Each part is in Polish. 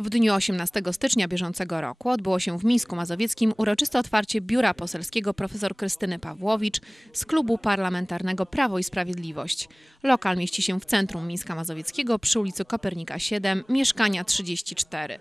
W dniu 18 stycznia bieżącego roku odbyło się w Mińsku Mazowieckim uroczyste otwarcie biura poselskiego profesor Krystyny Pawłowicz z klubu parlamentarnego Prawo i Sprawiedliwość. Lokal mieści się w centrum Mińska Mazowieckiego przy ulicy Kopernika 7, mieszkania 34.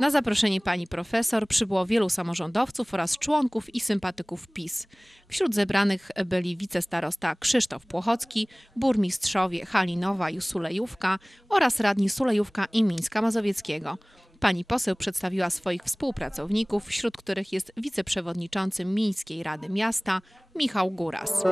Na zaproszenie pani profesor przybyło wielu samorządowców oraz członków i sympatyków PiS. Wśród zebranych byli wicestarosta Krzysztof Płochocki, burmistrzowie Halinowa i Sulejówka oraz radni Sulejówka i Mińska Mazowieckiego. Pani poseł przedstawiła swoich współpracowników, wśród których jest wiceprzewodniczący Miejskiej Rady Miasta Michał Góras.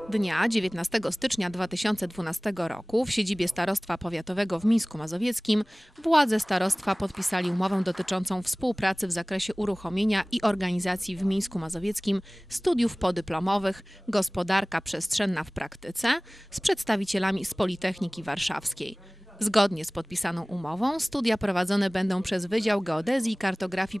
Dnia 19 stycznia 2012 roku w siedzibie Starostwa Powiatowego w Mińsku Mazowieckim władze starostwa podpisali umowę dotyczącą współpracy w zakresie uruchomienia i organizacji w Mińsku Mazowieckim studiów podyplomowych Gospodarka przestrzenna w praktyce z przedstawicielami z Politechniki Warszawskiej. Zgodnie z podpisaną umową studia prowadzone będą przez Wydział Geodezji i Kartografii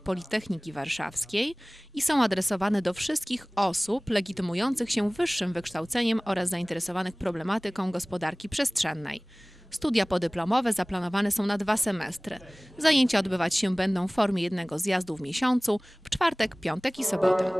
Politechniki Warszawskiej i są adresowane do wszystkich osób legitymujących się wyższym wykształceniem oraz zainteresowanych problematyką gospodarki przestrzennej. Studia podyplomowe zaplanowane są na dwa semestry. Zajęcia odbywać się będą w formie jednego zjazdu w miesiącu, w czwartek, piątek i sobotę.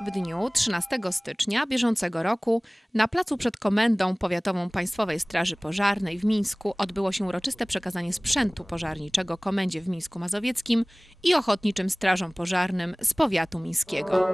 W dniu 13 stycznia bieżącego roku na placu przed Komendą Powiatową Państwowej Straży Pożarnej w Mińsku odbyło się uroczyste przekazanie sprzętu pożarniczego Komendzie w Mińsku Mazowieckim i Ochotniczym Strażom Pożarnym z powiatu mińskiego.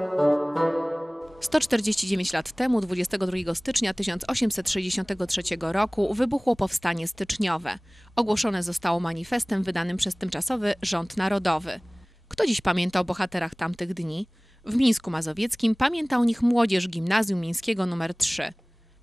149 lat temu, 22 stycznia 1863 roku, wybuchło powstanie styczniowe. Ogłoszone zostało manifestem wydanym przez tymczasowy rząd narodowy. Kto dziś pamięta o bohaterach tamtych dni? W Mińsku Mazowieckim pamięta o nich młodzież Gimnazjum Mińskiego nr 3.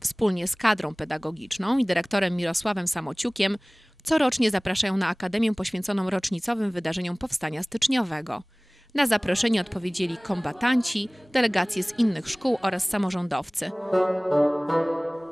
Wspólnie z kadrą pedagogiczną i dyrektorem Mirosławem Samociukiem corocznie zapraszają na akademię poświęconą rocznicowym wydarzeniom powstania styczniowego. Na zaproszenie odpowiedzieli kombatanci, delegacje z innych szkół oraz samorządowcy.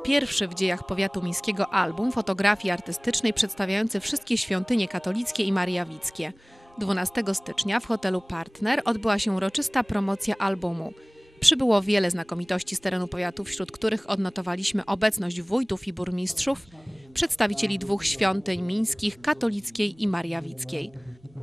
Pierwszy w dziejach powiatu mińskiego album fotografii artystycznej przedstawiający wszystkie świątynie katolickie i mariawickie – 12 stycznia w hotelu Partner odbyła się uroczysta promocja albumu. Przybyło wiele znakomitości z terenu powiatu, wśród których odnotowaliśmy obecność wójtów i burmistrzów, przedstawicieli dwóch świątyń mińskich, katolickiej i mariawickiej.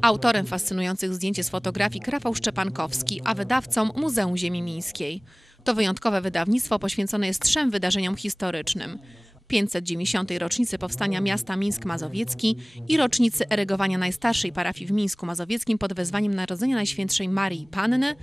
Autorem fascynujących zdjęć z fotografii Rafał Szczepankowski, a wydawcą Muzeum Ziemi Mińskiej. To wyjątkowe wydawnictwo poświęcone jest trzem wydarzeniom historycznym – 590. rocznicy powstania miasta Mińsk Mazowiecki i rocznicy erygowania najstarszej parafii w Mińsku Mazowieckim pod wezwaniem Narodzenia Najświętszej Marii Panny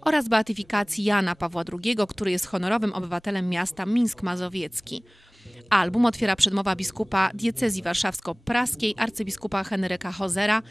oraz beatyfikacji Jana Pawła II, który jest honorowym obywatelem miasta Mińsk Mazowiecki. Album otwiera przedmowa biskupa diecezji warszawsko-praskiej arcybiskupa Henryka Hozera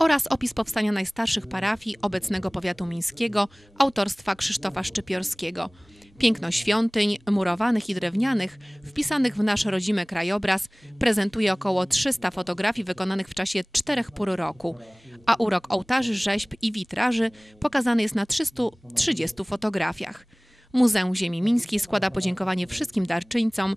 oraz opis powstania najstarszych parafii obecnego powiatu mińskiego autorstwa Krzysztofa Szczypiorskiego – Piękno świątyń, murowanych i drewnianych, wpisanych w nasz rodzimy krajobraz, prezentuje około 300 fotografii wykonanych w czasie czterech pór roku, a urok ołtarzy, rzeźb i witraży pokazany jest na 330 fotografiach. Muzeum Ziemi Mińskiej składa podziękowanie wszystkim darczyńcom,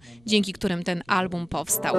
dzięki którym ten album powstał.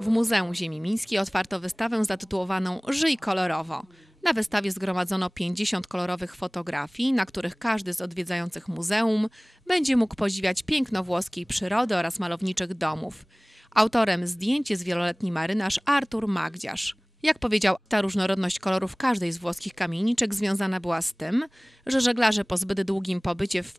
W Muzeum Ziemi Mińskiej otwarto wystawę zatytułowaną Żyj kolorowo. Na wystawie zgromadzono 50 kolorowych fotografii, na których każdy z odwiedzających muzeum będzie mógł podziwiać piękno włoskiej przyrody oraz malowniczych domów. Autorem zdjęć jest wieloletni marynarz Artur Magdziarz. Jak powiedział, ta różnorodność kolorów każdej z włoskich kamieniczek związana była z tym, że żeglarze po zbyt długim pobycie w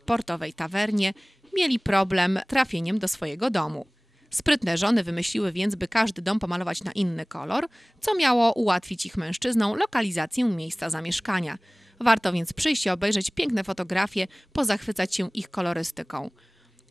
portowej tawernie mieli problem trafieniem do swojego domu. Sprytne żony wymyśliły więc, by każdy dom pomalować na inny kolor, co miało ułatwić ich mężczyznom lokalizację miejsca zamieszkania. Warto więc przyjść i obejrzeć piękne fotografie, pozachwycać się ich kolorystyką.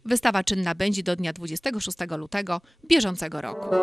Wystawa czynna będzie do dnia 26 lutego bieżącego roku.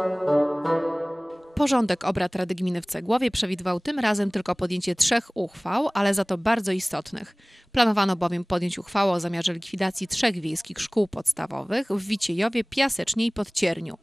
Porządek obrad Rady Gminy w Cegłowie przewidywał tym razem tylko podjęcie trzech uchwał, ale za to bardzo istotnych. Planowano bowiem podjąć uchwałę o zamiarze likwidacji trzech wiejskich szkół podstawowych w Wiciejowie, Piasecznie i Podcierniu.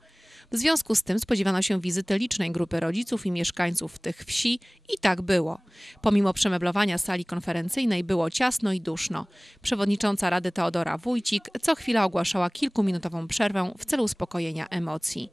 W związku z tym spodziewano się wizyty licznej grupy rodziców i mieszkańców tych wsi i tak było. Pomimo przemeblowania sali konferencyjnej było ciasno i duszno. Przewodnicząca Rady Teodora Wójcik co chwila ogłaszała kilkuminutową przerwę w celu uspokojenia emocji.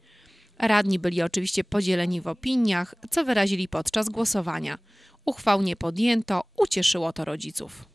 Radni byli oczywiście podzieleni w opiniach, co wyrazili podczas głosowania. Uchwał nie podjęto, ucieszyło to rodziców.